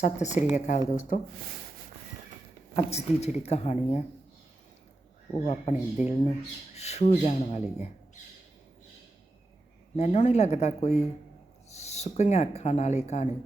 ਸਤਿ ਸ੍ਰੀ ਅਕਾਲ ਦੋਸਤੋ। ਅੱਜ ਦੀ ਜਿਹੜੀ ਕਹਾਣੀ ਹੈ, ਉਹ ਆਪਣੇ ਦਿਲ ਨੂੰ ਛੂ ਜਾਣ ਵਾਲੀ ਹੈ। ਮੈਨੂੰ ਨਹੀਂ ਲੱਗਦਾ ਕੋਈ ਸੁੱਕੀਆਂ ਅੱਖਾਂ ਨਾਲ ਇਹ ਕਹਾਣੀ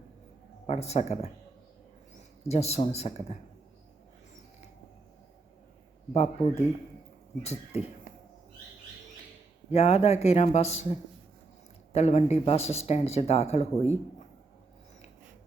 ਪੜ੍ਹ ਸਕਦਾ ਜਾਂ ਸੁਣ ਸਕਦਾ। ਬਾਪੂ ਦੀ ਜੁੱਤੀ। ਯਾਦ ਆ ਕੇਰਾਂ ਬੱਸ ਤਲਵੰਡੀ ਬੱਸ ਸਟੈਂਡ 'ਚ ਦਾਖਲ ਹੋਈ।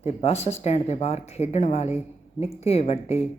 ਤੇ ਬੱਸ ਸਟੈਂਡ ਦੇ ਬਾਹਰ ਖੇਡਣ ਵਾਲੇ ਨਿੱਕੇ ਵੱਡੇ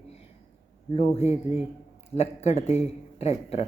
ਲੋਹੇ ਦੇ ਲੱਕੜ ਦੇ ਟਰੈਕਟਰ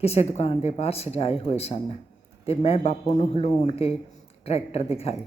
ਕਿਸੇ ਦੁਕਾਨ ਦੇ ਬਾਹਰ ਸਜਾਏ ਹੋਏ ਸਨ ਤੇ ਮੈਂ ਬਾਪੂ ਨੂੰ ਹਲੂਣ ਕੇ ਟਰੈਕਟਰ ਦਿਖਾਏ।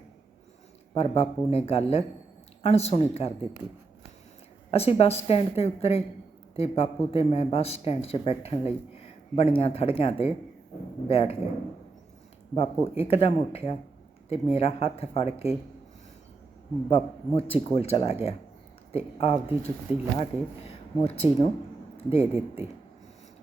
ਪਰ ਬਾਪੂ ਨੇ ਗੱਲ ਅਣਸੁਣੀ ਕਰ ਦਿੱਤੀ। ਅਸੀਂ ਬੱਸ ਸਟੈਂਡ ਤੇ ਉਤਰੇ ਤੇ ਬਾਪੂ ਤੇ ਮੈਂ ਬੱਸ ਸਟੈਂਡ 'ਚ ਬੈਠਣ ਲਈ ਬਣੀਆਂ ਥੜੀਆਂ ਤੇ ਬੈਠ ਗਏ। ਬਾਪੂ ਇੱਕਦਮ ਉੱਠਿਆ ਤੇ ਮੇਰਾ ਹੱਥ ਫੜ ਕੇ ਬ ਮੋਚੀ ਕੋਲ ਚਲਾ ਗਿਆ ਤੇ ਆਪਦੀ ਜੁੱਤੀ ਲਾ ਕੇ ਮੋਚੀ ਨੂੰ ਦੇ ਦਿੱਤੀ।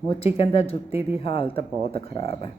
ਮੋਚੀ ਕਹਿੰਦਾ, ਜੁੱਤੀ ਦੀ ਹਾਲਤ ਬਹੁਤ ਖਰਾਬ ਹੈ।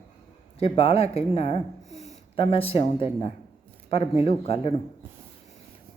ਜੇ ਬਾਹਲਾ ਕਹਿਣਾ ਤਾਂ ਮੈਂ ਸਿਉਂ ਦੇਣਾ ਪਰ ਮਿਲੂ ਕੱਲ ਨੂੰ।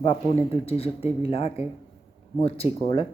ਬਾਪੂ ਨੇ ਦੂਜੀ ਜੁੱਤੀ ਵੀ ਲਾ ਕੇ ਮੋਚੀ ਕੋਲ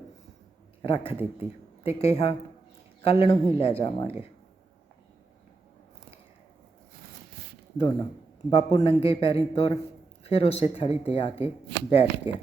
ਰੱਖ ਦਿੱਤੀ ਤੇ ਕਿਹਾ ਕੱਲ ਨੂੰ ਹੀ ਲੈ ਜਾਵਾਂਗੇ। ਦੋਨੋਂ। ਬਾਪੂ ਨੰਗੇ ਪੈਰੀਂ ਤੁਰ ਫਿਰ ਉਸੇ ਥੜੀ ਤੇ ਆ ਕੇ ਬੈਠ ਗਿਆ।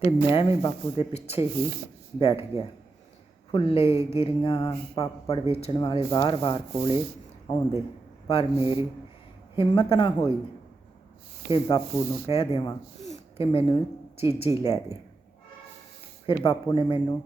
ਤੇ ਮੈਂ ਵੀ ਬਾਪੂ ਦੇ ਪਿੱਛੇ ਹੀ ਬੈਠ ਗਿਆ। ਫੁੱਲੇ, ਗਿਰੀਆਂ, ਪਾਪੜ ਵੇਚਣ ਵਾਲੇ ਵਾਰ-ਵਾਰ ਕੋਲੇ ਆਉਂਦੇ, ਪਰ ਮੇਰੀ ਹਿੰਮਤ ਨਾ ਹੋਈ ਕਿ ਬਾਪੂ ਨੂੰ ਕਹਿ ਦੇਵਾਂ ਕਿ ਮੈਨੂੰ ਚੀਜ਼ੀ ਲੈ ਦੇ। ਫਿਰ ਬਾਪੂ ਨੇ ਮੈਨੂੰ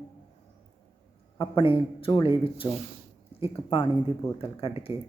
ਆਪਣੇ ਝੋਲੇ ਵਿੱਚੋਂ ਇੱਕ ਪਾਣੀ ਦੀ ਬੋਤਲ ਕੱਢ ਕੇ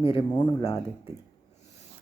ਮੇਰੇ ਮੂੰਹ ਨੂੰ ਲਾ ਦਿੱਤੀ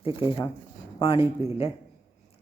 ਤੇ ਕਿਹਾ, ਪਾਣੀ ਪੀ ਲੈ,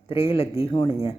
ਤਰੇ ਲੱਗੀ ਹੋਣੀ ਹੈ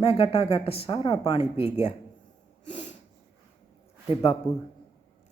ਮੈਂ ਗਟਾ ਗਟ ਸਾਰਾ ਪਾਣੀ ਪੀ ਗਿਆ। ਤੇ ਬਾਪੂ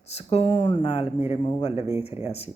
ਸਕੂਨ ਨਾਲ ਮੇਰੇ ਮੂੰਹ ਵੱਲ ਵੇਖ ਰਿਹਾ ਸੀ।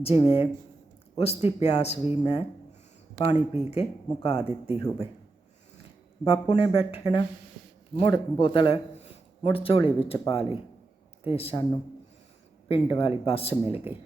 ਜਿਵੇਂ ਉਸ ਦੀ ਪਿਆਸ ਵੀ ਮੈਂ ਪਾਣੀ ਪੀ ਕੇ ਮੁਕਾ ਦਿੱਤੀ ਹੋਵੇ। ਬਾਪੂ ਨੇ ਬੈਠਣ ਮੁੜ ਬੋਤਲ ਮੁੜ ਝੋਲੇ ਵਿੱਚ ਪਾ ਲਈ ਤੇ ਸਾਨੂੰ ਪਿੰਡ ਵਾਲੀ ਬੱਸ ਮਿਲ ਗਈ।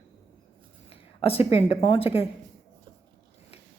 ਅਸੀਂ ਪਿੰਡ ਪਹੁੰਚ ਗਏ।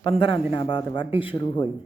15 ਦਿਨਾਂ ਬਾਅਦ ਵਾਢੀ ਸ਼ੁਰੂ ਹੋਈ।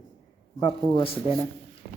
ਬਾਪੂ ਉਸ ਦਿਨ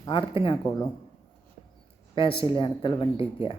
ਆੜਤੀਆਂ ਕੋਲੋਂ ਪੈਸੇ ਲੈਣ ਤਲਵੰਡੀ ਗਿਆ।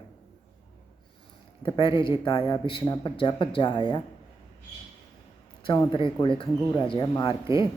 ਦੁਪਹਿਰੇ ਜੇ ਤਾਇਆ ਬਿਸ਼ਨਾ ਭੱਜਾ ਭੱਜਾ ਆਇਆ। ਚੌਂਦਰੇ ਕੋਲੇ ਖੰਗੂਰਾ ਜਿਹਾ ਮਾਰ ਕੇ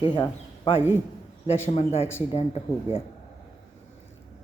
ਕਿਹਾ, ਭਾਈ ਲక్ష్ਮਣ ਦਾ ਐਕਸੀਡੈਂਟ ਹੋ ਗਿਆ।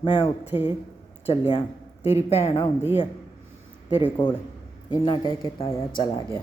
ਮੈਂ ਉੱਥੇ ਚੱਲਿਆ। ਤੇਰੀ ਭੈਣ ਆਉਂਦੀ ਆ ਤੇਰੇ ਕੋਲ। ਇੰਨਾ ਕਹਿ ਕੇ ਤਾਇਆ ਚਲਾ ਗਿਆ।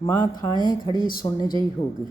ਮਾਂ ਥਾਂ ਖੜੀ ਸੁਣਨ ਜਈ ਹੋ ਗਈ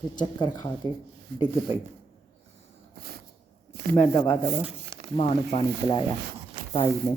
ਤੇ ਚੱਕਰ ਖਾ ਕੇ ਡਿੱਗ ਪਈ। ਮੈਂ ਦਵਾ ਦਵਾ ਮਾਂ ਨੂੰ ਪਾਣੀ ਪਿਲਾਇਆ, ਤਾਈ ਨੇ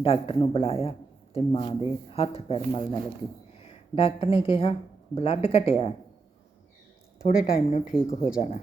ਡਾਕਟਰ ਨੂੰ ਬੁਲਾਇਆ ਤੇ ਮਾਂ ਦੇ ਹੱਥ ਪੈਰ ਮਲਣ ਲੱਗੀ। ਡਾਕਟਰ ਨੇ ਕਿਹਾ, ਬਲੱਡ ਘਟਿਆ ਥੋੜੇ ਟਾਈਮ ਨੂੰ ਠੀਕ ਹੋ ਜਾਣਾ।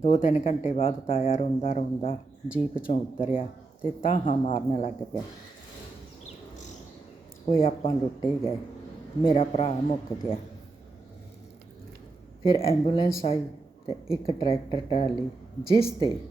ਦੋ ਤਿੰਨ ਘੰਟੇ ਬਾਅਦ ਤਾਇਆ ਰੋਂਦਾ ਰੋਂਦਾ ਜੀਪ ਚੋਂ ਉਤਰਿਆ ਤੇ ਤਾਹਾਂ ਮਾਰਨ ਲੱਗ ਪਿਆ। ਓਏ ਆਪਾਂ ਲੁੱਟੇ ਗਏ। ਮੇਰਾ ਭਰਾ ਮੁੱਕ ਗਿਆ। ਫਿਰ ਐਂਬੂਲੈਂਸ ਆਈ ਤੇ ਇੱਕ ਟਰੈਕਟਰ ਟਰਾਲੀ, ਜਿਸ ਤੇ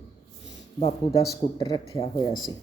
ਬਾਪੂ ਦਾ ਸਕੂਟਰ ਰੱਖਿਆ ਹੋਇਆ ਸੀ।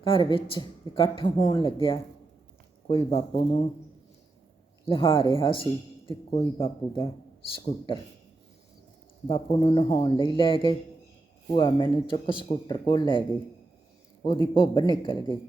ਘਰ ਵਿੱਚ ਇਕੱਠ ਹੋਣ ਲੱਗਿਆ। ਕੋਈ ਬਾਪੂ ਨੂੰ ਲਹਾ ਰਿਹਾ ਸੀ ਤੇ ਕੋਈ ਬਾਪੂ ਦਾ ਸਕੂਟਰ। ਬਾਪੂ ਨੂੰ ਨਹਾਉਣ ਲਈ ਲੈ ਗਏ। ਭੂਆ ਮੈਨੂੰ ਚੁੱਕ ਸਕੂਟਰ ਕੋਲ ਲੈ ਗਈ। ਉਹਦੀ ਭੁੱਬ ਨਿਕਲ ਗਈ।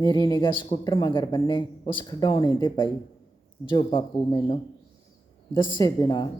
ਮੇਰੀ ਨਿਗਾਹ ਸਕੂਟਰ ਮਗਰ ਬੰਨੇ, ਉਸ ਖਿਡੌਣੇ ਤੇ ਪਈ। ਜੋ ਬਾਪੂ ਮੈਨੂੰ ਦੱਸੇ ਬਿਨਾ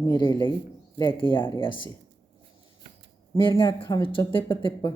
ਮੇਰੇ ਲਈ ਲੈ ਕੇ ਆ ਰਿਹਾ ਸੀ। ਮੇਰੀਆਂ ਅੱਖਾਂ ਵਿੱਚੋਂ ਤਿੱਪ ਤਿੱਪ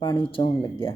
ਪਾਣੀ ਚੋਣ ਲੱਗਿਆ।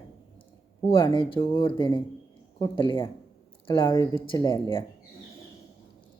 ਭੂਆ ਨੇ ਜ਼ੋਰ ਦੇਣੇ ਘੁੱਟ ਲਿਆ, ਕਲਾਵੇ ਵਿੱਚ ਲੈ ਲਿਆ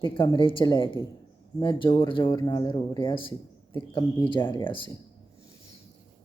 ਤੇ ਕਮਰੇ 'ਚ ਲੈ ਗਈ। ਮੈਂ ਜ਼ੋਰ-ਜ਼ੋਰ ਨਾਲ ਰੋ ਰਿਹਾ ਸੀ ਤੇ ਕੰਬੀ ਜਾ ਰਿਹਾ ਸੀ।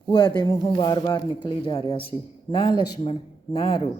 ਭੂਆ ਦੇ ਮੂੰਹੋਂ ਵਾਰ-ਵਾਰ ਨਿਕਲੀ ਜਾ ਰਿਹਾ ਸੀ। ਨਾ ਲక్ష్మణ ਨਾ ਰੋ।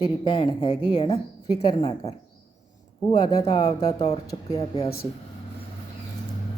ਤੇਰੀ ਭੈਣ ਹੈਗੀ ਹੈ ਨਾ, ਫਿਕਰ ਨਾ ਕਰ। ਭੂਆ ਦਾ ਤਾਂ ਆਪਦਾ ਤੌਰ ਚੁੱਕਿਆ ਪਿਆ ਸੀ।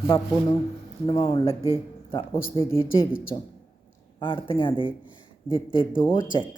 ਬਾਪੂ ਨੂੰ ਨਵਾਉਣ ਲੱਗੇ ਤਾਂ ਉਸ ਦੇ ਗੀਜੇ ਵਿੱਚੋਂ ਆੜਤੀਆਂ ਦੇ ਦਿੱਤੇ ਦੋ ਚੈੱਕ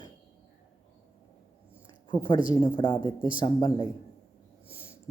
ਫੁੱਫੜ ਜੀ ਨੂੰ ਫੜਾ ਦਿੱਤੇ ਸੰਭਣ ਲਈ।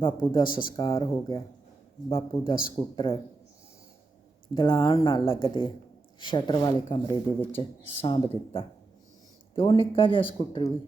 ਬਾਪੂ ਦਾ ਸੰਸਕਾਰ ਹੋ ਗਿਆ। ਬਾਪੂ ਦਾ ਸਕੂਟਰ ਦਲਾਨ ਨਾਲ ਲੱਗਦੇ ਸ਼ਟਰ ਵਾਲੇ ਕਮਰੇ ਦੇ ਵਿੱਚ ਸਾਂਭ ਦਿੱਤਾ। ਤੇ ਉਹ ਨਿੱਕਾ ਜਿਹਾ ਸਕੂਟਰ ਵੀ।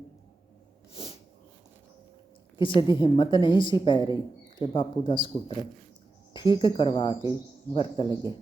ਕਿਸੇ ਦੀ ਹਿੰਮਤ ਨਹੀਂ ਸੀ ਪੈ ਰਹੀ ਕਿ ਬਾਪੂ ਦਾ ਸਕੂਟਰ ਠੀਕ ਕਰਵਾ ਕੇ ਵਰਤ ਲਈਏ।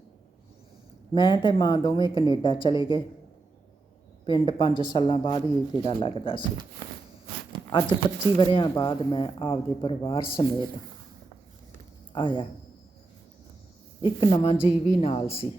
ਮੈਂ ਤੇ ਮਾਂ ਦੋਵੇਂ ਕੈਨੇਡਾ ਚਲੇ ਗਏ। ਪਿੰਡ 5 ਸਾਲਾਂ ਬਾਅਦ ਹੀ ਇਹ ਕਿਹੜਾ ਲੱਗਦਾ ਸੀ। ਅੱਜ 25 ਵਰਿਆਂ ਬਾਅਦ ਮੈਂ ਆਪਦੇ ਪਰਿਵਾਰ ਸਮੇਤ ਆਇਆ। ਇੱਕ ਨਵਾਂ ਜੀਵ ਵੀ ਨਾਲ ਸੀ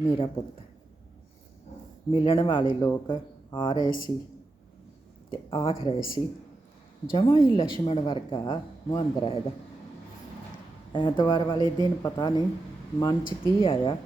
ਮੇਰਾ ਪੁੱਤ। ਮਿਲਣ ਵਾਲੇ ਲੋਕ ਆ ਰਹੇ ਸੀ ਤੇ ਆਖ ਰਹੇ ਸੀ, ਜਮਾ ਹੀ ਲక్ష్మణ ਵਰਗਾ ਮੁਹੰਦਰ ਹੈਗਾ ਐਤਵਾਰ ਵਾਲੇ ਦਿਨ ਪਤਾ ਨਹੀਂ ਮਨ 'ਚ ਕੀ ਆਇਆ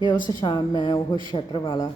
ਕਿ ਉਸ ਸ਼ਾਮ ਮੈਂ ਉਹ ਸ਼ਟਰ ਵਾਲਾ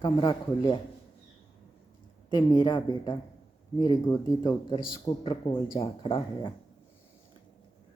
ਕਮਰਾ ਖੋਲ੍ਹਿਆ ਤੇ ਮੇਰਾ ਬੇਟਾ ਮੇਰੀ ਗੋਦੀ ਤੋਂ ਉੱਤਰ ਸਕੂਟਰ ਕੋਲ ਜਾ ਖੜਾ ਹੋਇਆ।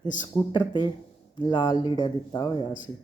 ਤੇ ਸਕੂਟਰ ਤੇ ਲਾਲ ਲੀੜਾ ਦਿੱਤਾ ਹੋਇਆ ਸੀ,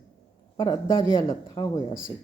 ਪਰ ਅੱਧਾ ਜਿਹਾ ਲੱਥਾ ਹੋਇਆ ਸੀ।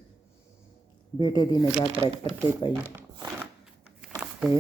ਬੇਟੇ ਦੀ ਨਿਗਾਹ ਟਰੈਕਟਰ ਤੇ ਪਈ। ਤੇ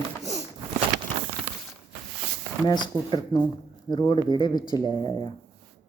ਮੈਂ ਸਕੂਟਰ ਨੂੰ ਰੋਡ ਵਿਹੜੇ ਵਿੱਚ ਲੈ ਆਇਆ।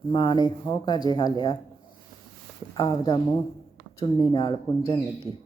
ਮਾਂ ਨੇ ਹੌਕਾ ਜਿਹਾ ਲਿਆ ਆਪ ਦਾ ਮੂੰਹ ਚੁੰਨੀ ਨਾਲ ਪੁੰਝਣ ਲੱਗੀ।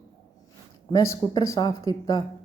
ਮੈਂ ਸਕੂਟਰ ਸਾਫ਼ ਕੀਤਾ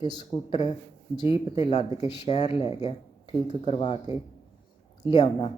ਤੇ ਸਕੂਟਰ ਜੀਪ ਤੇ ਲੱਦ ਕੇ ਸ਼ਹਿਰ ਲੈ ਗਿਆ, ਠੀਕ ਕਰਵਾ ਕੇ ਲਿਆਉਣਾ।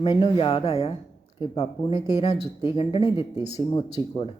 ਮੈਨੂੰ ਯਾਦ ਆਇਆ ਕਿ ਬਾਪੂ ਨੇ ਕੇਰਾਂ ਜੁੱਤੀ ਗੰਢਣੀ ਦਿੱਤੀ ਸੀ ਮੋਚੀ ਕੋਲ।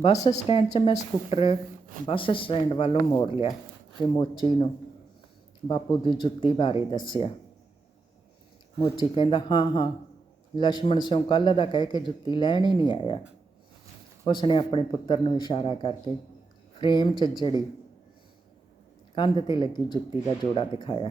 ਬੱਸ ਸਟੈਂਡ 'ਚ ਮੈਂ ਸਕੂਟਰ, ਬੱਸ ਸਟੈਂਡ ਵੱਲੋਂ ਮੋੜ ਲਿਆ ਅਤੇ ਮੋਚੀ ਨੂੰ ਬਾਪੂ ਦੀ ਜੁੱਤੀ ਬਾਰੇ ਦੱਸਿਆ। ਮੋਚੀ ਕਹਿੰਦਾ, ਹਾਂ ਹਾਂ ਲక్ష్మణ ਸਿਉਂ ਕੱਲ੍ਹ ਦਾ ਕਹਿ ਕੇ ਜੁੱਤੀ ਲੈਣ ਹੀ ਨਹੀਂ ਆਇਆ। ਉਸਨੇ ਆਪਣੇ ਪੁੱਤਰ ਨੂੰ ਇਸ਼ਾਰਾ ਕਰਕੇ ਫਰੇਮ 'ਚ ਜੜੀ ਕੰਧ ਤੇ ਲੱਗੀ ਜੁੱਤੀ ਦਾ ਜੋੜਾ ਦਿਖਾਇਆ।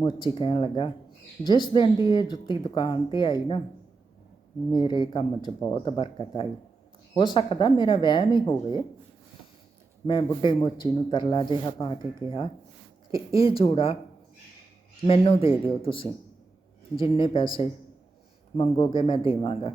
ਮੋਚੀ ਕਹਿਣ ਲੱਗਾ, ਜਿਸ ਦਿਨ ਦੀ ਇਹ ਜੁੱਤੀ ਦੁਕਾਨ ਤੇ ਆਈ ਨਾ, ਮੇਰੇ ਕੰਮ 'ਚ ਬਹੁਤ ਬਰਕਤ ਆਈ। ਹੋ ਸਕਦਾ ਮੇਰਾ ਵਹਿਮ ਹੀ ਹੋਵੇ। ਮੈਂ ਬੁੱਢੇ ਮੋਚੀ ਨੂੰ ਤਰਲਾ ਜਿਹਾ ਪਾ ਕੇ ਕਿਹਾ ਕਿ ਇਹ ਜੋੜਾ ਮੈਨੂੰ ਦੇ ਦਿਓ ਤੁਸੀਂ। ਜਿੰਨੇ ਪੈਸੇ ਮੰਗੋਗੇ ਮੈਂ ਦੇਵਾਂਗਾ।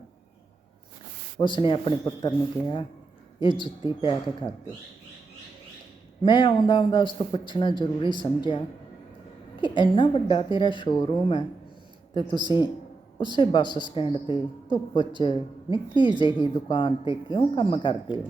ਉਸਨੇ ਆਪਣੇ ਪੁੱਤਰ ਨੂੰ ਕਿਹਾ, ਇਹ ਜੁੱਤੀ ਪੈਕ ਕਰ ਦਿਓ। ਮੈਂ ਆਉਂਦਾ ਆਉਂਦਾ ਉਸ ਤੋਂ ਪੁੱਛਣਾ ਜ਼ਰੂਰੀ ਸਮਝਿਆ ਕਿ ਇੰਨਾ ਵੱਡਾ ਤੇਰਾ ਸ਼ੋਰੂਮ ਹੈ ਤੇ ਤੁਸੀਂ ਉਸੇ ਬੱਸ ਸਟੈਂਡ ਤੇ ਧੁੱਪ 'ਚ ਨਿੱਕੀ ਜਿਹੀ ਦੁਕਾਨ ਤੇ ਕਿਉਂ ਕੰਮ ਕਰਦੇ ਹੋ?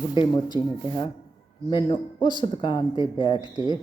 ਬੁੱਢੇ ਮੋਚੀ ਨੇ ਕਿਹਾ, ਮੈਨੂੰ ਉਸ ਦੁਕਾਨ ਤੇ ਬੈਠ ਕੇ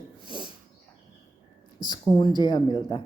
ਸਕੂਨ ਜਿਹਾ ਮਿਲਦਾ।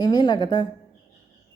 ਇਵੇਂ ਲੱਗਦਾ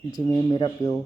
ਜਿਵੇਂ ਮੇਰਾ ਪਿਓ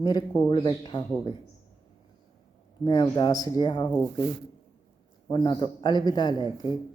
ਮੇਰੇ ਕੋਲ ਬੈਠਾ ਹੋਵੇ। ਮੈਂ ਉਦਾਸ ਜਿਹਾ ਹੋ ਕੇ ਉਹਨਾਂ ਤੋਂ ਅਲਵਿਦਾ ਲੈ ਕੇ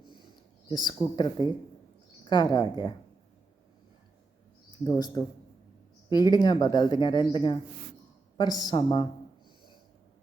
ਤੇ ਸਕੂਟਰ ਤੇ ਘਰ ਆ ਗਿਆ। ਦੋਸਤੋ ਪੀੜ੍ਹੀਆਂ ਬਦਲਦੀਆਂ ਰਹਿੰਦੀਆਂ। ਪਰ ਸਮਾਂ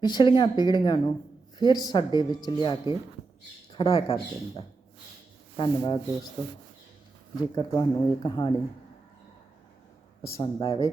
ਪਿਛਲੀਆਂ ਪੀੜ੍ਹੀਆਂ ਨੂੰ ਫਿਰ ਸਾਡੇ ਵਿੱਚ ਲਿਆ ਕੇ ਖੜਾ ਕਰ ਦਿੰਦਾ। ਧੰਨਵਾਦ ਦੋਸਤੋ, ਜੇਕਰ ਤੁਹਾਨੂੰ ਇਹ ਕਹਾਣੀ ਪਸੰਦ ਆਵੇ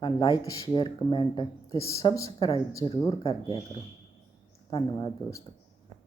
ਤਾਂ ਲਾਈਕ, ਸ਼ੇਅਰ, ਕਮੈਂਟ ਤੇ ਸਬਸਕ੍ਰਾਈਬ ਜ਼ਰੂਰ ਕਰ ਦਿਆ ਕਰੋ। ਧੰਨਵਾਦ ਦੋਸਤੋ।